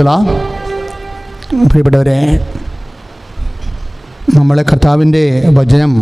പ്രൈസല. പ്രിയപ്പെട്ടവരെ നമ്മളെ കർത്താവിന്റെ വചനം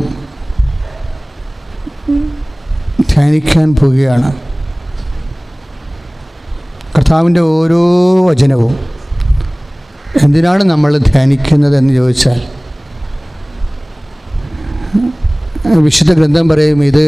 ധ്യാനിക്കാൻ പോവുകയാണ്. കർത്താവിന്റെ ഓരോ വചനവും എന്തിനാണ് നമ്മൾ ധ്യാനിക്കുന്നത് എന്ന് ചോദിച്ചാൽ വിശുദ്ധ ഗ്രന്ഥം പറയും ഇത്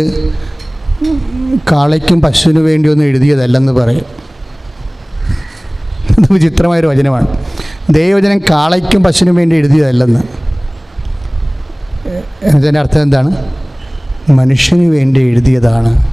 കാളയ്ക്കും പശുവിനു വേണ്ടിയൊന്നും എഴുതിയതല്ലെന്ന് പറയും. വിചിത്രമായൊരു വചനമാണ്. ദൈവവചനം കാളയ്ക്കും പശുവിനും വേണ്ടി എഴുതിയതല്ലെന്ന്. എന്നതിന്റെ അർത്ഥം എന്താണ്? മനുഷ്യന് വേണ്ടി എഴുതിയതാണ്.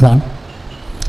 അതാണ്.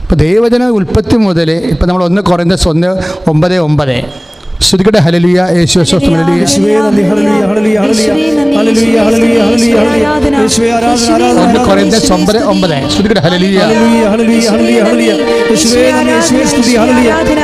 ഇപ്പോൾ ദൈവവചന ഉൽപ്പത്തി മുതൽ ഇപ്പം നമ്മൾ ഒന്ന് കുറയുന്ന ഒന്ന് ഒമ്പത് ഒമ്പത്. ശ്രുതികട ഹലലിയ യേശു ഒമ്പത് ഒമ്പത്. ശ്രുതികട ഹലലിയ ആരാധന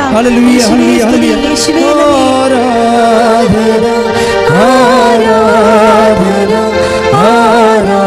ആരാധന ആരാധന.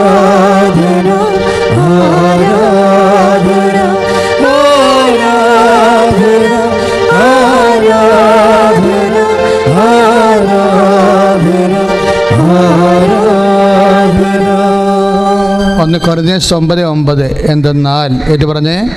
ഒന്ന് കുറഞ്ഞ ഒമ്പത് ഒമ്പത്. എന്തെന്നാൽ ഏറ്റു പറഞ്ഞേ?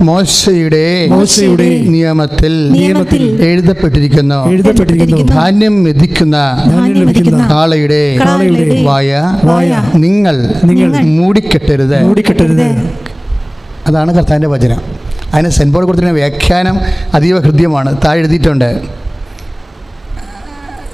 മോശയുടെ മോശയുടെ നിയമത്തിൽ നിയമത്തിൽ എഴുതപ്പെട്ടിരിക്കുന്നു. എഴുതപ്പെട്ടിരിക്കുന്നു. ധാന്യം മെതിക്കുന്ന കാളയുടെ കാളയുടെ വായ വായ നിങ്ങൾ നിങ്ങൾ മൂടിക്കെട്ടരുത്. മൂടിക്കെട്ടരുത്. അതാണ് കർത്താവിന്റെ വചനം. അതിന് സെന്റ് പോൾ കൊടുത്തിരുന്ന വ്യാഖ്യാനം അതീവ ഹൃദ്യമാണ്. താഴെ എഴുതിയിട്ടുണ്ട്.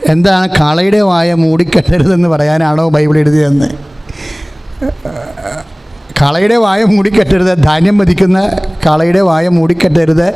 എന്താണ് കാളയുടെ വായ മൂടിക്കെട്ടരുതെന്ന് പറയാനാണോ ബൈബിൾ എഴുതിയതെന്ന്? കാളയുടെ വായ മൂടിക്കെട്ടരുത് ധാന്യം മതിക്കുന്ന കളയുടെ വായ മൂടിക്കെട്ടരുത്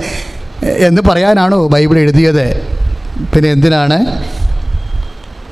എന്ന് പറയാനാണോ ബൈബിൾ എഴുതിയത്? പിന്നെ എന്തിനാണ്?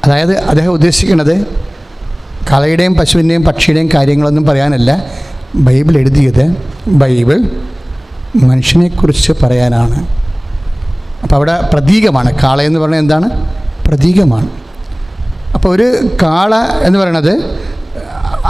അതായത് അദ്ദേഹം ഉദ്ദേശിക്കുന്നത് കളയുടെയും പശുവിന്റെയും പക്ഷിയുടെയും കാര്യങ്ങളൊന്നും പറയാനല്ല ബൈബിൾ എഴുതിയത് ബൈബിൾ മനുഷ്യനെക്കുറിച്ച് പറയാനാണ്. അപ്പോൾ അവിടെ പ്രതീകമാണ്. കാള എന്ന് പറയുന്നത് എന്താണ്? പ്രതീകമാണ്. അപ്പോൾ ഒരു കാള എന്ന് പറയുന്നത്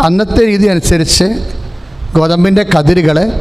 അന്നത്തെ രീതി അനുസരിച്ച് ഗോതമ്പിന്റെ കതിരുകൾ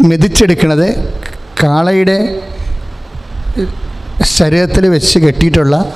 മെതിച്ചെടുക്കുന്നത് കാളയുടെ ശരീരത്തിൽ വെച്ച് കെട്ടിയിട്ടുള്ള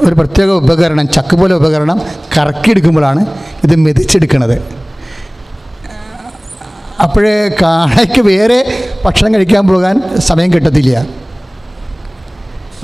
ഒരു പ്രത്യേക ഉപകരണം ചക്ക് പോലെ ഉപകരണം കറക്കിയെടുക്കുമ്പോഴാണ് ഇത് മെതിച്ചെടുക്കുന്നത്. അപ്പോഴേ കാളയ്ക്ക് വേറെ ഭക്ഷണം കഴിക്കാൻ പോകാൻ സമയം കിട്ടത്തില്ല.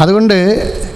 അതുകൊണ്ട്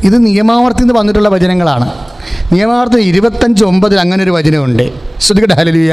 ഇത് നിയമാവർത്തി വന്നിട്ടുള്ള വചനങ്ങളാണ്. നിയമാർത്ഥം ഇരുപത്തഞ്ച് ഒമ്പതിൽ അങ്ങനെ ഒരു വചനമുണ്ട്. ശ്രദ്ധിക്കട്ടെ ഹലലിയ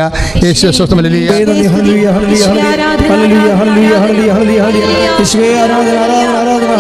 ആരാധന ആരാധന ആരാധന.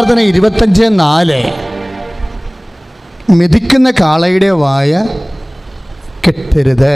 നിയമാവർത്തന ഇരുപത്തഞ്ച് നാല്. മെതിക്കുന്ന കാളയുടെ വായ കെട്ടരുത്.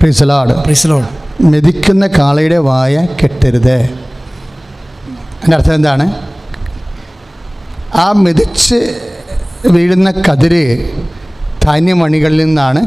പ്രിസലാട് പ്രൈസ് ലോർഡ് മെതിക്കുന്ന കാളയുടെ വായ കെട്ടരുത്. എന്റെ അർത്ഥം എന്താണ്? ആ മെതിച്ച് വീഴുന്ന കതിര് ധാന്യമണികളിൽ നിന്നാണ്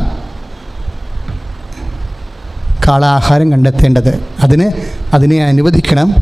കാളാഹാരം കണ്ടെത്തേണ്ടത്. അതിന് അതിനെ അനുവദിക്കണം.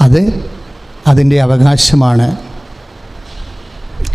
അത് അതിന്റെ അവകാശമാണ്.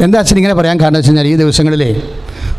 എന്താ അച്ഛൻ ഇങ്ങനെ പറയാൻ കാരണം വെച്ച് കഴിഞ്ഞാൽ ഈ ദിവസങ്ങളിലെ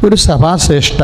ഒരു സഭാശ്രേഷ്ഠ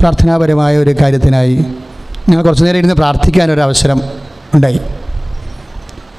പ്രാർത്ഥനാപരമായ ഒരു കാര്യത്തിനായി ഞങ്ങൾ കുറച്ച് നേരം ഇരുന്ന് അവസരം ഉണ്ടായി.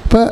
അപ്പോൾ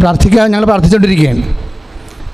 പ്രാർത്ഥിക്കാൻ ഞങ്ങൾ പ്രാർത്ഥിച്ചുകൊണ്ടിരിക്കുകയാണ്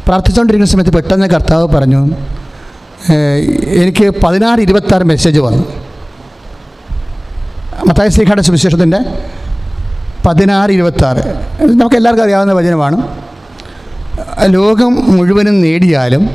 പ്രാർത്ഥിച്ചുകൊണ്ടിരിക്കുന്ന സമയത്ത് പെട്ടെന്ന് കർത്താവ് പറഞ്ഞു എനിക്ക് പതിനാറ് ഇരുപത്താറ് മെസ്സേജ് വന്നു. മത്തായ ശ്രീഖാട സുവിശേഷത്തിന്റെ പതിനാറ് ഇരുപത്താറ്. നമുക്ക് എല്ലാവർക്കും അറിയാവുന്ന വചനമാണ്. ലോകം മുഴുവനും നേടിയാലും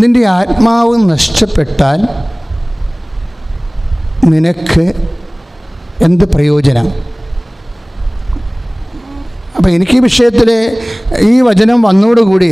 നിന്റെ ആത്മാവ് നഷ്ടപ്പെട്ടാൽ നിനക്ക് എന്ത് പ്രയോജനം? അപ്പോൾ എനിക്ക് ഈ വിഷയത്തിൽ ഈ വചനം വന്നോടുകൂടി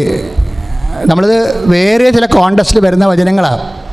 നമ്മളത് വേറെ ചില കോണ്ടസ്റ്റിൽ വരുന്ന വചനങ്ങളാണ്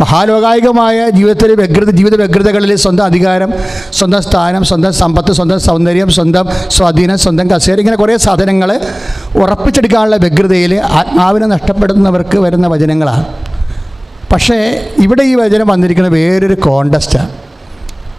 മഹാലോകായികമായ ജീവിതത്തിലെ വ്യഗ്രത ജീവിത വ്യഗ്രതകളിൽ സ്വന്തം അധികാരം സ്വന്തം സ്ഥാനം സ്വന്തം സമ്പത്ത് സ്വന്തം സൗന്ദര്യം സ്വന്തം സ്വാധീനം സ്വന്തം കസേര ഇങ്ങനെ കുറേ സാധനങ്ങൾ ഉറപ്പിച്ചെടുക്കാനുള്ള വ്യഗ്രതയിൽ ആത്മാവിനെ നഷ്ടപ്പെടുന്നവർക്ക് വരുന്ന വചനങ്ങളാണ്. പക്ഷേ ഇവിടെ ഈ വചനം വന്നിരിക്കുന്ന വേറൊരു കോണ്ടസ്റ്റാണ്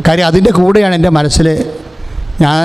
കാര്യം അതിന്റെ കൂടെയാണ് എന്റെ മനസ്സിൽ ഞാൻ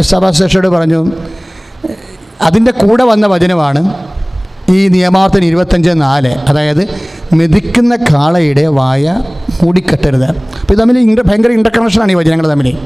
സഭാശേഷയോട് പറഞ്ഞു അതിന്റെ കൂടെ വന്ന വചനമാണ് ഈ നിയമാർത്ഥം ഇരുപത്തഞ്ച് നാല്. അതായത് മെതിക്കുന്ന കാളയുടെ വായ മൂടിക്കെട്ടരുത്. അപ്പോൾ ഇത് തമ്മിൽ ഇന്റർ ഭയങ്കര ഇന്റർകണക്ഷനാണ് ഈ വചനങ്ങൾ തമ്മിൽ.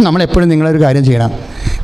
നമ്മളെപ്പോഴും നിങ്ങളൊരു കാര്യം ചെയ്യണം.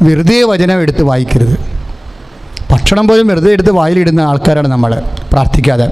വെറുതെ വചനം എടുത്ത് വായിക്കരുത്. ഭക്ഷണം പോലും വെറുതെ എടുത്ത് വായിലിടുന്ന ആൾക്കാരാണ് നമ്മൾ. പ്രാർത്ഥിക്കാതെ.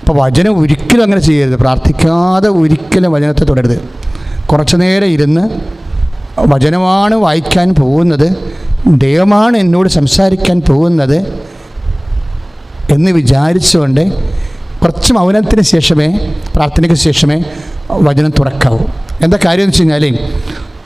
അപ്പോൾ വചനം ഒരിക്കലും അങ്ങനെ ചെയ്യരുത്. പ്രാർത്ഥിക്കാതെ ഒരിക്കലും വചനത്തെ തുടരുത്. കുറച്ചു നേരം ഇരുന്ന് വചനമാണ് വായിക്കാൻ പോകുന്നത് ദൈവമാണ് എന്നോട് സംസാരിക്കാൻ പോകുന്നത് എന്ന് വിചാരിച്ചുകൊണ്ട് കുറച്ച് മൗനത്തിന് ശേഷമേ പ്രാർത്ഥനയ്ക്ക് ശേഷമേ വചനം തുറക്കാവൂ. എന്താ കാര്യം എന്ന് വെച്ച് കഴിഞ്ഞാൽ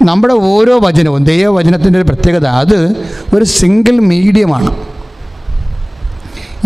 നമ്മുടെ ഓരോ വചനവും ദൈവവചനത്തിന്റെ ഒരു പ്രത്യേകത അത് ഒരു സിംഗിൾ മീഡിയമാണ്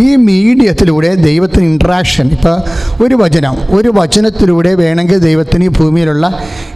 ഈ മീഡിയത്തിലൂടെ ദൈവത്തിന് ഇൻട്രാക്ഷൻ ഇപ്പോൾ ഒരു വചനം ഒരു വചനത്തിലൂടെ വേണമെങ്കിൽ ദൈവത്തിന് ഈ ഭൂമിയിലുള്ള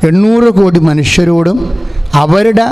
എണ്ണൂറ് കോടി മനുഷ്യരോടും അവരുടെ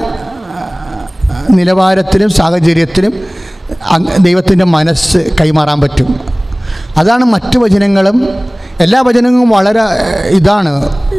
നിലവാരത്തിലും സാഹചര്യത്തിലും ദൈവത്തിന്റെ മനസ്സ് കൈമാറാൻ പറ്റും. അതാണ് മറ്റു വചനങ്ങളും. എല്ലാ വചനങ്ങളും വളരെ ഇതാണ്.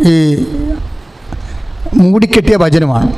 ഈ മൂടിക്കെട്ടിയ വചനമാണ്.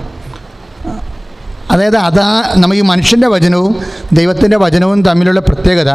അതായത് അതാ നമ്മൾ ഈ മനുഷ്യന്റെ വചനവും ദൈവത്തിന്റെ വചനവും തമ്മിലുള്ള പ്രത്യേകത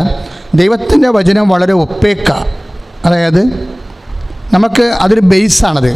ദൈവത്തിന്റെ വചനം വളരെ ഒപ്പേക്ക. അതായത് നമുക്ക് അതൊരു ബേസാണത്.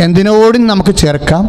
എന്തിനോടും നമുക്ക് ചേർക്കാം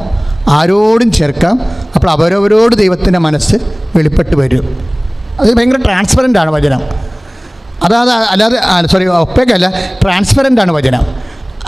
ആരോടും ചേർക്കാം അപ്പോൾ അവരവരോട് ദൈവത്തിന്റെ മനസ്സ് വെളിപ്പെട്ട് വരും. അത് ഭയങ്കര ട്രാൻസ്പെറന്റ് ആണ് വചനം. അതായത് അല്ലാതെ സോറി ഒപ്പേക്കല്ല ട്രാൻസ്പെറന്റ് ആണ് വചനം.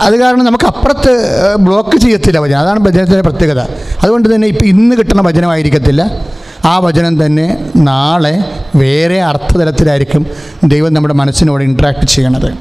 അത് കാരണം നമുക്ക് അപ്പുറത്ത് ബ്ലോക്ക് ചെയ്യത്തില്ല വചനം. അതാണ് വചനത്തിന്റെ പ്രത്യേകത. അതുകൊണ്ട് തന്നെ ഇപ്പം ഇന്ന് കിട്ടുന്ന വചനമായിരിക്കത്തില്ല. ആ വചനം തന്നെ നാളെ വേറെ അർത്ഥതലത്തിലായിരിക്കും ദൈവം നമ്മുടെ മനസ്സിനോട് ഇൻട്രാക്ട് ചെയ്യണത്.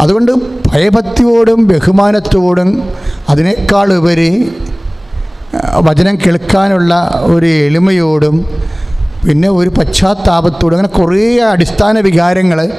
അതുകൊണ്ട് ഭയഭക്തിയോടും ബഹുമാനത്തോടും അതിനേക്കാളുപരി വചനം കേൾക്കാനുള്ള ഒരു എളിമയോടും പിന്നെ ഒരു പശ്ചാത്താപത്തോട് അങ്ങനെ കുറേ അടിസ്ഥാന വികാരങ്ങൾ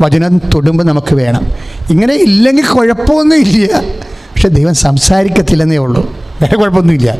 വചനം തൊടുമ്പോൾ നമുക്ക് വേണം. ഇങ്ങനെ ഇല്ലെങ്കിൽ കുഴപ്പമൊന്നും ഇല്ല. പക്ഷെ ദൈവം സംസാരിക്കത്തില്ലെന്നേ ഉള്ളൂ. വേറെ കുഴപ്പമൊന്നുമില്ല.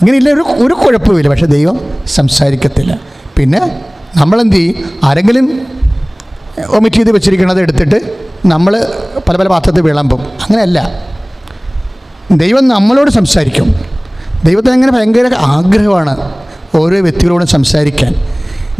ഇങ്ങനെ ഇല്ല ഒരു ഒരു കുഴപ്പമില്ല പക്ഷെ ദൈവം സംസാരിക്കത്തില്ല. പിന്നെ നമ്മളെന്ത് ചെയ്യും? ആരെങ്കിലും ഒമിറ്റ് ചെയ്ത് വെച്ചിരിക്കുന്നത് എടുത്തിട്ട് നമ്മൾ പല പല പാത്രത്തിൽ വിളമ്പും. അങ്ങനെയല്ല. ദൈവം നമ്മളോട് സംസാരിക്കും. ദൈവത്തിന് അങ്ങനെ ഭയങ്കര ആഗ്രഹമാണ്. ഓരോ വ്യക്തികളോടും സംസാരിക്കാൻ.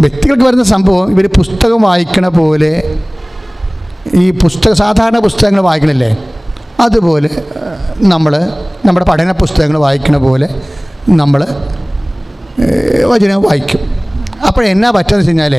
വ്യക്തികൾക്ക് വരുന്ന സംഭവം ഇവർ പുസ്തകം വായിക്കണ പോലെ ഈ പുസ്തക സാധാരണ പുസ്തകങ്ങൾ വായിക്കണില്ലേ? അതുപോലെ നമ്മൾ നമ്മുടെ പഠന പുസ്തകങ്ങൾ വായിക്കണ പോലെ നമ്മൾ വചനം വായിക്കും. അപ്പോൾ എന്നാ പറ്റുമെന്ന് വെച്ച് കഴിഞ്ഞാൽ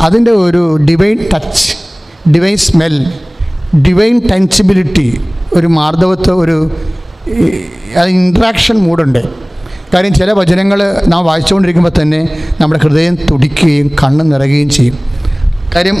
അതിന്റെ ഒരു divine touch divine smell divine sensibility ഒരു മാർദ്ദവത്വ ഒരു ഇൻട്രാക്ഷൻ മൂടുണ്ട് കാര്യം ചില വചനങ്ങൾ നാം വായിച്ചുകൊണ്ടിരിക്കുമ്പോൾ തന്നെ നമ്മുടെ ഹൃദയം തുടിക്കുകയും കണ്ണ് നിറയുകയും ചെയ്യും. കാര്യം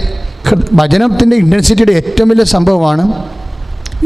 വചനത്തിന്റെ ഇന്റൻസിറ്റിയുടെ ഏറ്റവും വലിയ സംഭവമാണ്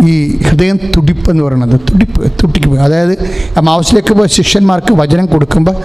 ഈ ഹൃദയം തുടിപ്പ് എന്ന് പറയുന്നത്. തുടിപ്പ് തുടിക്കും അതായത് മാവസിലേക്ക് പോയ ശിഷ്യന്മാർക്ക് വചനം കൊടുക്കുമ്പോൾ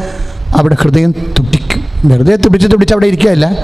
അവിടെ ഹൃദയം തുടിക്കും. വെറുതെ തുടിച്ച് തുടിച്ച് അവിടെ ഇരിക്കുകയല്ല.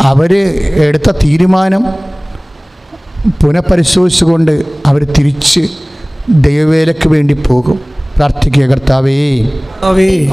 അവർ എടുത്ത തീരുമാനം പുനഃപരിശോധിച്ചുകൊണ്ട് അവർ തിരിച്ച് ദൈവവേലയ്ക്ക് വേണ്ടി പോകും. പ്രാർത്ഥിക്കുക കർത്താവേ.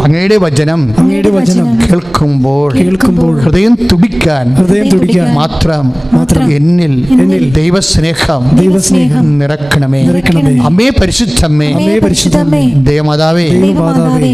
അങ്ങയുടെ വചനം അങ്ങയുടെ വചനം കേൾക്കുമ്പോൾ കേൾക്കുമ്പോൾ ഹൃദയം തുടിക്കാൻ ഹൃദയം തുടിക്കാൻ മാത്രം മാത്രം എന്നിൽ എന്നിൽ ദൈവസ്നേഹം ദൈവസ്നേഹം നിറക്കണമേ. നിറക്കണമേ. അമ്മേ പരിശുദ്ധമ്മേ അമ്മേ പരിശുദ്ധമ്മേ ദേവമാതാവേ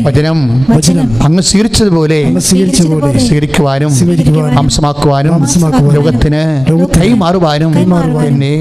വചനം വചനം അങ്ങ് സ്വീകരിച്ചതുപോലെ സ്വീകരിച്ചതുപോലെ സ്വീകരിക്കുവാനും ഹംസമാക്കുവാനും ലോകത്തിന് കൈമാറുവാനും എന്നെ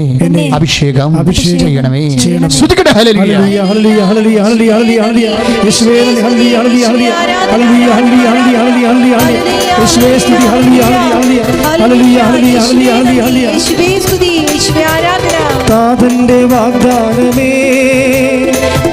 അഭിഷേകം അഭിഷേകം ചെയ്യണമേ. ചെയ്യണമേ. ശ്രുതിക്കട്ടെ ഹല്ലേലൂയ. ഹല്ലേലൂയ ഹല്ലേലൂയ ഹല്ലേലൂയ ഹല്ലേലൂയ ഹല്ലേലൂയ ഹല്ലേലൂയ യേശുവേ നന്ദി ഹല്ലേലൂയ ഹല്ലേലൂയ ഹല്ലേലൂയ ഹല്ലേലൂയ ഹല്ലേലൂയ ഹല്ലേലൂയ ഹല്ലേലൂയ ഹല്ലേലൂയ യേശുവേ സ്തുതി ഹല്ലേലൂയ ഹല്ലേലൂയ ഹല്ലേലൂയ ഹല്ലേലൂയ ഹല്ലേലൂയ ഹല്ലേലൂയ ഹല്ലേലൂയ യേശുവേ സ്തുതി യേശുവേ ആരാധന താതന്റെ വാഗ്ദാനമേ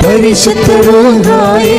പരിശുദ്ധ റൂഹായേ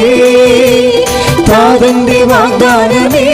താതന്റെ വാഗ്ദാനമേ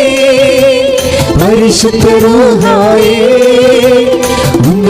പരിശുദ്ധ റൂഹായേ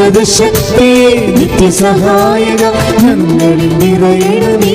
ഉന്നത ശക്തി നിത്യസഹായക ഞങ്ങളിൽ നിറയണമേ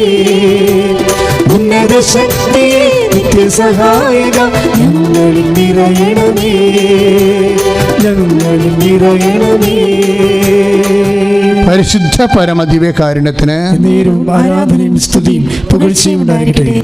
ഉന്നത ശക്തി നിത്യസഹായക ഞങ്ങളിൽ നിറയണമേ ഞങ്ങളിൽ നിറയണമേ പരിശുദ്ധ പരമദിവ്യകാരുണ്യത്തിന് ആരാധനയും സ്തുതിയും പുകഴ്ചയും ഉണ്ടായിരിക്കട്ടെ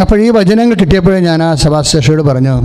അപ്പോൾ ഈ വചനങ്ങൾ കിട്ടിയപ്പോഴേ ഞാൻ ആ സഭാശേഷയോട് പറഞ്ഞു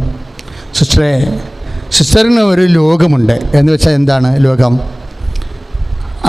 സിസ്റ്ററെ സിസ്റ്ററിന് ഒരു ലോകമുണ്ട്. എന്ന് വെച്ചാൽ എന്താണ് ലോകം?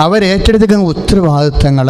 അവരേറ്റെടുത്തിരിക്കുന്ന ഉത്തരവാദിത്തങ്ങൾ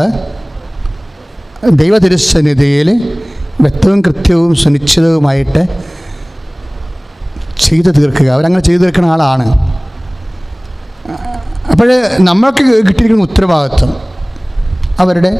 ദൈവതിരുസന്നിധിയിൽ വ്യക്തവും കൃത്യവും സുനിശ്ചിതവുമായിട്ട് ചെയ്തു തീർക്കുക. അവരങ്ങനെ ചെയ്തു തീർക്കുന്ന ആളാണ്. അപ്പോൾ നമ്മൾക്ക് കിട്ടിയിരിക്കുന്ന ഉത്തരവാദിത്വം അവരുടെ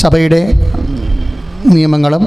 സഭയുടെ നിയമങ്ങളും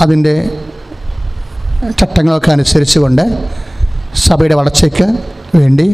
അതിന്റെ ചട്ടങ്ങളൊക്കെ അനുസരിച്ചുകൊണ്ട് സഭയുടെ വളർച്ചയ്ക്ക് വേണ്ടി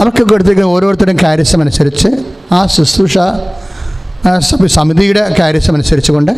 അവർക്ക് കൊടുത്തേക്ക് ഓരോരുത്തരും കാര്യസമനുസരിച്ച് ആ ശുശ്രൂഷ സമിതിയുടെ കാര്യസമനുസരിച്ച് കൊണ്ട്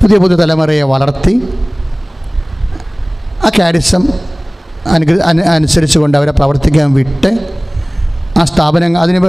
പുതിയ പുതിയ തലമുറയെ വളർത്തി ആ അനു അനുസരിച്ചുകൊണ്ട് അവരെ പ്രവർത്തിക്കാൻ വിട്ട് ആ സ്ഥാപനങ്ങൾ അതിന്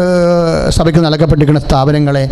സഭയ്ക്ക് നൽകപ്പെട്ടിരിക്കുന്ന സ്ഥാപനങ്ങളെ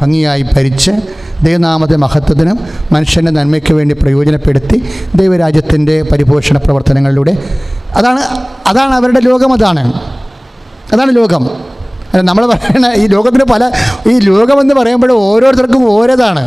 ഭംഗിയായി ഭരിച്ച് ദൈവനാമത്തെ മഹത്വത്തിനും മനുഷ്യന്റെ നന്മയ്ക്ക് വേണ്ടി പ്രയോജനപ്പെടുത്തി ദൈവരാജ്യത്തിന്റെ പരിപോഷണ പ്രവർത്തനങ്ങളിലൂടെ. അതാണ് അതാണ് അവരുടെ ലോകം അതാണ്. അതാണ് ലോകം. നമ്മൾ പറയുന്ന ഈ ലോകത്തിന് പല ഈ ലോകമെന്ന് പറയുമ്പോൾ ഓരോരുത്തർക്കും ഓരോതാണ്.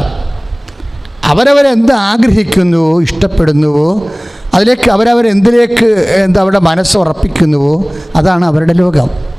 അവരവരെന്ത് ആഗ്രഹിക്കുന്നുവോ ഇഷ്ടപ്പെടുന്നുവോ അതിലേക്ക് അവരവരെന്തിലേക്ക് എന്താ അവരുടെ മനസ്സ് ഉറപ്പിക്കുന്നുവോ അതാണ് അവരുടെ ലോകം.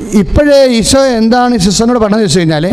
ഇപ്പോഴേ ഈശോ എന്താണ് സിസ്റ്ററിനോട് പറഞ്ഞതെന്ന് വെച്ച് കഴിഞ്ഞാൽ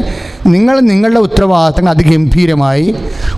നിങ്ങൾ നിങ്ങളുടെ ഉത്തരവാദിത്തങ്ങൾ അതിഗംഭീരമായി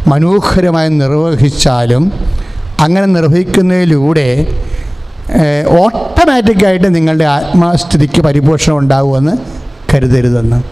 മനോഹരമായി നിർവഹിച്ചാലും അങ്ങനെ നിർവഹിക്കുന്നതിലൂടെ ഓട്ടോമാറ്റിക്കായിട്ട് നിങ്ങളുടെ ആത്മസ്ഥിതിക്ക് പരിപോഷണം ഉണ്ടാകുമെന്ന് കരുതരുതെന്ന്.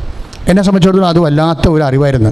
എന്നെ സംബന്ധിച്ചിടത്തോളം അത് വല്ലാത്ത ഒരു അറിവായിരുന്നു.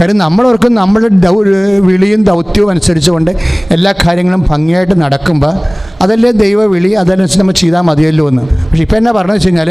കാര്യം നമ്മളോർക്കും നമ്മുടെ ദൗ വിളിയും ദൗത്യവും അനുസരിച്ചുകൊണ്ട് എല്ലാ കാര്യങ്ങളും ഭംഗിയായിട്ട് നടക്കുമ്പോൾ അതല്ലേ ദൈവ വിളി? അതനുസരിച്ച് നമ്മൾ ചെയ്താൽ മതിയല്ലോ എന്ന്. പക്ഷേ ഇപ്പം എന്നാ പറഞ്ഞു വെച്ച് കഴിഞ്ഞാൽ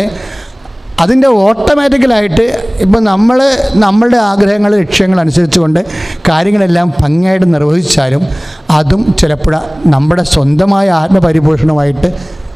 അതിന്റെ ഓട്ടോമാറ്റിക്കലായിട്ട് ഇപ്പം നമ്മൾ നമ്മളുടെ ആഗ്രഹങ്ങൾ ലക്ഷ്യങ്ങൾ അനുസരിച്ചുകൊണ്ട് കാര്യങ്ങളെല്ലാം ഭംഗിയായിട്ട് നിർവഹിച്ചാലും അതും ചിലപ്പോൾ നമ്മുടെ സ്വന്തമായ ആത്മപരിപോഷണമായിട്ട്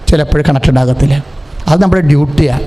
ചിലപ്പോൾ കണക്റ്റഡ് ആകത്തില്ല അത് നമ്മുടെ ഡ്യൂട്ടിയാണ്.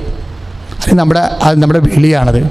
അത് നമ്മുടെ അത് നമ്മുടെ വിളിയാണത്.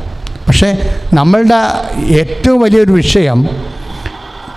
പക്ഷേ നമ്മളുടെ ഏറ്റവും വലിയൊരു വിഷയം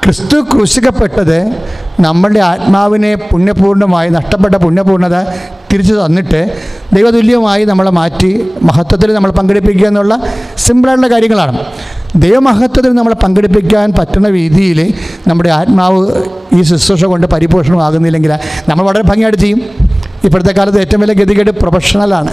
ക്രിസ്തു ക്രൂശിക്കപ്പെട്ടത് നമ്മളുടെ ആത്മാവിനെ പുണ്യപൂർണമായി നഷ്ടപ്പെട്ട പുണ്യപൂർണത തിരിച്ചു തന്നിട്ട് ദൈവതുല്യമായി നമ്മളെ മാറ്റി മഹത്വത്തിൽ നമ്മൾ പങ്കെടുപ്പിക്കുക എന്നുള്ള സിമ്പിളായിട്ടുള്ള കാര്യങ്ങളാണ്. ദൈവമഹത്വത്തിൽ നമ്മളെ പങ്കെടുപ്പിക്കാൻ പറ്റുന്ന രീതിയിൽ നമ്മുടെ ആത്മാവ് ഈ ശുശ്രൂഷ കൊണ്ട് പരിപോഷണമാകുന്നില്ലെങ്കിൽ നമ്മൾ വളരെ ഭംഗിയായിട്ട് ചെയ്യും. ഇപ്പോഴത്തെ കാലത്ത് ഏറ്റവും വലിയ ഗതികേട് പ്രൊഫഷണലാണ്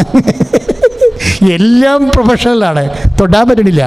എല്ലാം പ്രൊഫഷണലാണ് തൊടാൻ പറ്റണില്ല.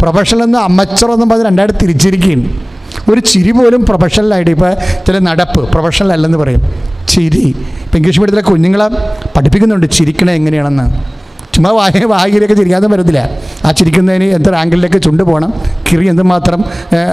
പ്രൊഫഷണൽ എന്ന് അമച്ചർ എന്നും പറഞ്ഞ് രണ്ടായിട്ട് തിരിച്ചിരിക്കുകയാണ്. ഒരു ചിരി പോലും പ്രൊഫഷണലായിട്ട് ഇപ്പോൾ ചില നടപ്പ് പ്രൊഫഷണൽ അല്ലെന്ന് പറയും. ചിരി. ഇപ്പം ഇംഗ്ലീഷ് മീഡിയത്തിലെ കുഞ്ഞുങ്ങളെ പഠിപ്പിക്കുന്നുണ്ട് ചിരിക്കണത് എങ്ങനെയാണെന്ന്. ചുമ്മാ വായ വായിലേക്ക് ചിരിക്കാതെ വരത്തില്ല ആ ചിരിക്കുന്നതിന് എത്ര ആംഗിളിലേക്ക് ചുണ്ട് പോകണം. കിറി എന്തുമാത്രം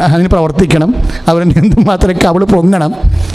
അതിന് പ്രവർത്തിക്കണം. അവരുടെ എന്തുമാത്രം കവൾ പൊങ്ങണം.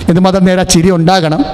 എന്തുമാത്രം നേരെ ആ ചിരി ഉണ്ടാകണം.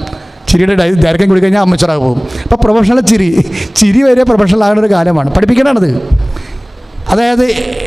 ചിരിയുടെ ദൈർഘ്യം കൂടി കഴിഞ്ഞാൽ അമ്മച്ചറായി പോകും. അപ്പോൾ പ്രൊഫഷണൽ ചിരി ചിരി വരെ പ്രൊഫഷണൽ ആകുന്ന ഒരു കാലമാണ്. പഠിപ്പിക്കണത്. അതായത്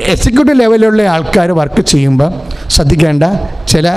എക്സിക്യൂട്ടീവ് ലെവലിലുള്ള ആൾക്കാർ വർക്ക് ചെയ്യുമ്പോൾ ശ്രദ്ധിക്കേണ്ട ചില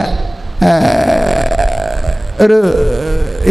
ഒരു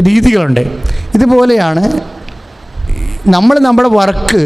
രീതികളുണ്ട്. ഇതുപോലെയാണ് നമ്മൾ നമ്മുടെ വർക്ക്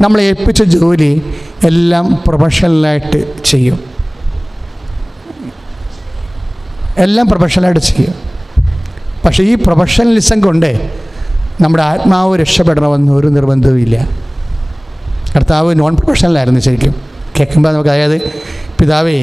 നമ്മൾ ഏൽപ്പിച്ച ജോലി എല്ലാം പ്രൊഫഷണലായിട്ട് ചെയ്യും. എല്ലാം പ്രൊഫഷണലായിട്ട് ചെയ്യും. പക്ഷേ ഈ പ്രൊഫഷണലിസം കൊണ്ട് നമ്മുടെ ആത്മാവ് രക്ഷപ്പെടണമെന്ന് ഒരു നിർബന്ധവുമില്ല കർത്താവ് നോൺ പ്രൊഫഷണലായിരുന്നു ശരിക്കും. കേൾക്കുമ്പോൾ നമുക്ക് അതായത് പിതാവേ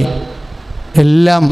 എല്ലാം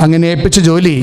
അങ്ങനെ ഏൽപ്പിച്ച ജോലി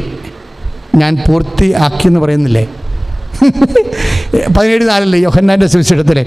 ഞാൻ പൂർത്തിയാക്കിയെന്ന് പറയുന്നില്ലേ? പതിനേഴ് നാലല്ലേ യോഹന്നാന്റെ സുവിശേഷത്തിലെ.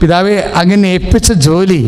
പിതാവെ അങ്ങനെ ഏൽപ്പിച്ച ജോലി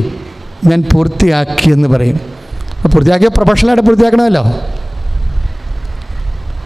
ഞാൻ പൂർത്തിയാക്കിയെന്ന് പറയും. അപ്പോൾ പൂർത്തിയാക്കിയ പ്രൊഫഷണലായിട്ട് പൂർത്തിയാക്കണമല്ലോ.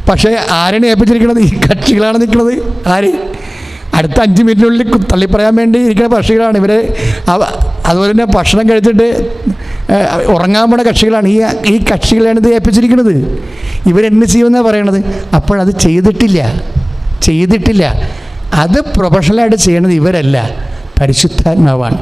പക്ഷേ ആരാണ് ഏൽപ്പിച്ചിരിക്കുന്നത് ഈ കക്ഷികളാണ് നിൽക്കുന്നത് ആര്? അടുത്ത അഞ്ച് മിനിറ്റിനുള്ളിൽ തള്ളിപ്പറയാൻ വേണ്ടി ഇരിക്കുന്ന പക്ഷികളാണ് ഇവരെ അതുപോലെ തന്നെ ഭക്ഷണം കഴിച്ചിട്ട് ഉറങ്ങാൻ പോണ കക്ഷികളാണ്. ഈ ഈ കക്ഷികളാണ് ഇത് ഏൽപ്പിച്ചിരിക്കുന്നത്. ഇവരെന്ന് ചെയ്യുമെന്നാണ് പറയണത്. അപ്പോഴത് ചെയ്തിട്ടില്ല. ചെയ്തിട്ടില്ല. അത് പ്രൊഫഷണലായിട്ട് ചെയ്യണത് ഇവരല്ല. പരിശുദ്ധാത്മാവാണ്.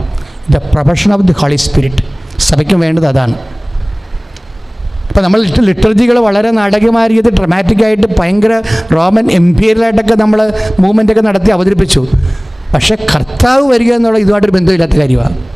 The profession of the holy spirit സഭയ്ക്കും വേണ്ടത് അതാണ്. ഇപ്പം നമ്മൾ ലിറ്റർജികൾ വളരെ നാടകമാരിയത് ഡ്രമാറ്റിക്കായിട്ട് ഭയങ്കര റോമൻ എംപീരിയലായിട്ടൊക്കെ നമ്മൾ മൂവ്മെന്റൊക്കെ നടത്തി അവതരിപ്പിച്ചു. പക്ഷേ കർത്താവ് വരിക എന്നുള്ള ഇതുമായിട്ടൊരു ബന്ധമില്ലാത്ത കാര്യമാണ്.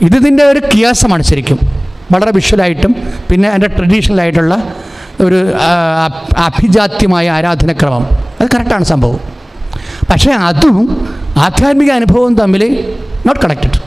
ഇത് ഇതിന്റെ ഒരു കിയാസമാണ് ശരിക്കും. വളരെ വിഷ്വലായിട്ടും പിന്നെ അതിന്റെ ട്രഡീഷണലായിട്ടുള്ള ഒരു അഭിജാത്യമായ ആരാധനക്രമം. അത് കറക്റ്റാണ് സംഭവം. പക്ഷേ അതും ആധ്യാത്മിക അനുഭവവും തമ്മിൽ നോട്ട് കണക്റ്റഡ്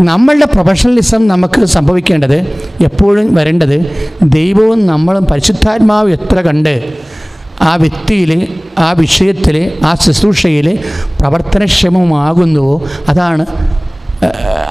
നമ്മളുടെ പ്രൊഫഷണലിസം നമുക്ക് സംഭവിക്കേണ്ടത് എപ്പോഴും വരേണ്ടത് ദൈവവും നമ്മളും പരിശുദ്ധാത്മാവ് എത്ര കണ്ട് ആ വ്യക്തിയിൽ ആ വിഷയത്തിൽ ആ ശുശ്രൂഷയിൽ പ്രവർത്തനക്ഷമമാകുന്നുവോ അതാണ്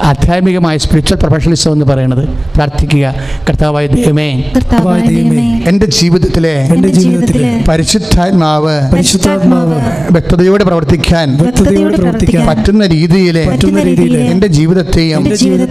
ആധ്യാത്മികമായ സ്പിരിച്വൽ പ്രൊഫഷണലിസം എന്ന് പറയുന്നത് പ്രാർത്ഥിക്കുക. കർത്താവായ ദൈവമേ. എന്റെ ദൈവമേ. എന്റെ ജീവിതത്തിലെ എന്റെ ജീവിതത്തിലെ പരിശുദ്ധാത്മാവ് പരിശുദ്ധാത്മാവ് വ്യക്തതയോടെ പ്രവർത്തിക്കാൻ വ്യക്തതയോടെ പ്രവർത്തിക്കാൻ പറ്റുന്ന രീതിയിലെ പറ്റുന്ന രീതിയിൽ എന്റെ ജീവിതത്തെയും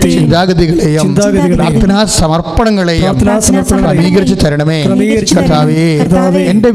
ചിന്താഗതികളെയും പ്രാർത്ഥനാ സമർപ്പണങ്ങളെയും ക്രമീകരിച്ച് തരണമേ. കർത്താവേ എന്റെ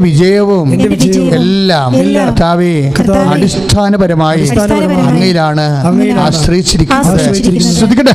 എന്റെ വിജയവും എല്ലാം കർത്താവേ അടിസ്ഥാനപരമായി അങ്ങയിലാണ് ആശ്രയിച്ചിരിക്കുന്നത്. ശ്രദ്ധിക്കട്ടെ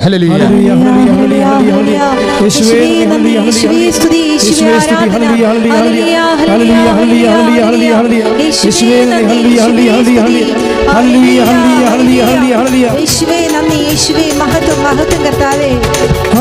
കർത്താവേ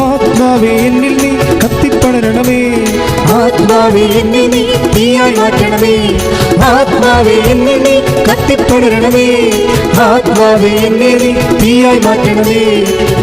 ആത്മാവേ എന്നിൽ നീ കത്തിപ്പടരണമേ ആത്മാവേ എന്നെ നീ തീയായി മാറ്റണമേ ആത്മാവേ എന്നിൽ നീ കത്തിപ്പടരണമേ. ആത്മാവേ എന്നെ നീ തീയായി മാറ്റണമേ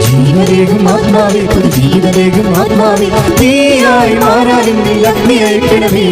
ജീവനേകും ആത്മാവേ ഒരു ജീവനേകും ആത്മാവേ. തീയായി മാറാനും നീ അഗ്നി അയക്കണമേ.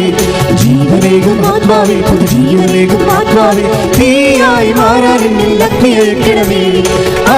ജീവനേകും ആത്മാവേ ഒരു ജീവനേകും ആത്മാവേ. തീയായി മാറാനും നീ അഗ്നി അയക്കണമേ.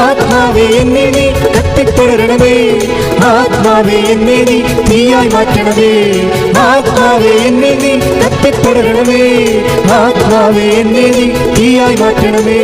ആത്മാവേ എന്നെ നീ കത്തിപ്പടരണമേ. ആത്മാവേ എന്നെ നീ തീയായി മാറ്റണമേ. ആത്മാവേ എന്നെ നീ കത്തിപ്പടരണമേ ആത്മാവേ എന്നെ നീ തീയായി മാറ്റണമേ.